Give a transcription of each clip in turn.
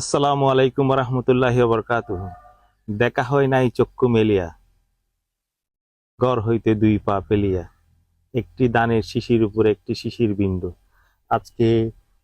আসসালামু আলাইকুম রহমতুল্লাহ বরকাত দেখা হয় নাই চক্ষু মেলিয়া ঘর হইতে দুই পা পেলিয়া একটি দানের শিশির উপর একটি শিশির বিন্দু। আজকে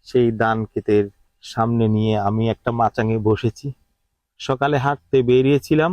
সেই দান ক্ষেতের সামনে নিয়ে আমি একটা মাচাঙে বসেছি। সকালে হাঁটতে বেরিয়েছিলাম।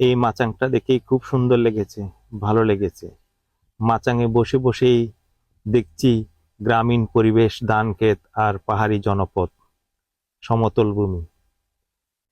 এই মাচাংটা দেখেই খুব সুন্দর লেগেছে, ভালো লেগেছে। মাচাঙে বসে বসেই দেখছি গ্রামীণ পরিবেশ, দান ক্ষেত আর পাহাড়ি জনপদ সমতল ভূমি।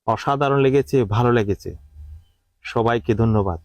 অসাধারণ লেগেছে ভালো লেগেছে। সবাইকে ধন্যবাদ।